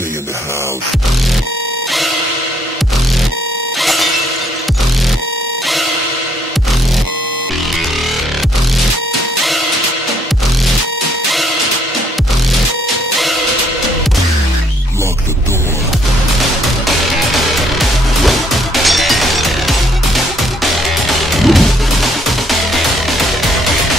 stay in the house.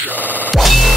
Shh.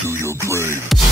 to your grave.